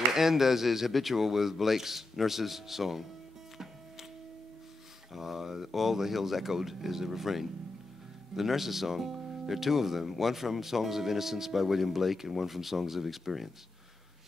We'll end as is habitual with Blake's Nurse's Song. Uh, All the Hills Echoed is the refrain. The Nurse's Song, there are two of them, one from Songs of Innocence by William Blake and one from Songs of Experience.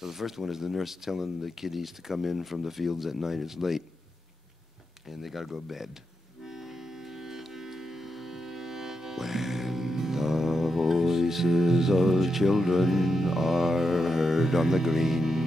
So the first one is the nurse telling the kiddies to come in from the fields at night. It's late, and they got to go to bed. When the voices of children are heard on the green,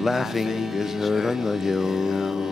laughing is heard on the hill,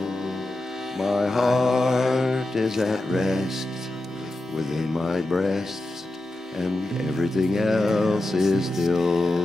my heart is at rest within my breast, and everything else is still.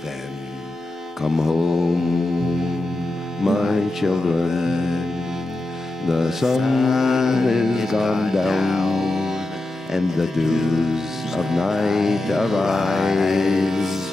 Then come home, my children. The sun is gone down, and the dews of night arise.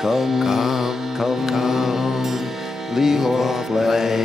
Come, come, come, come, leave off play,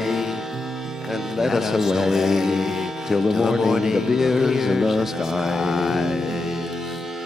and let us away till the morning appears in the sky.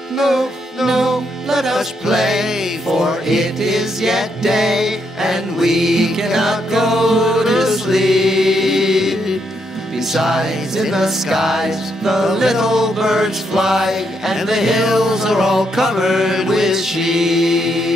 No, no, let us play, for it is yet day, and we cannot go to sleep. Besides, in the skies, the little birds fly, and the hills are all covered with sheep.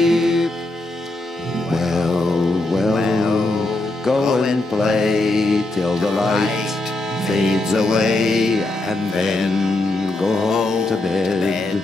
Go and play till the light fades away, and then go home to bed.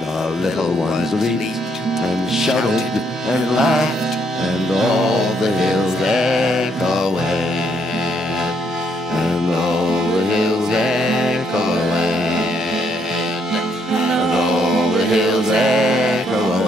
The little ones leaped and shouted and laughed, and all the hills echoed, and all the hills echoed, and all the hills echoed,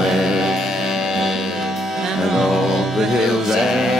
and all the hills echoed,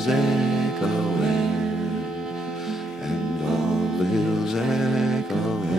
hills echoing, and all the hills echoing,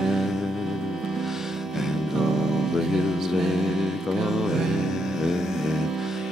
and all the hills echoing,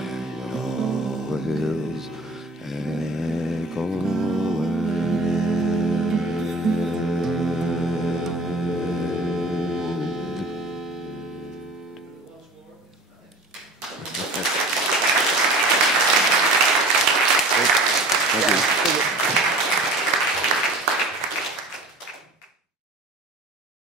and all the hills.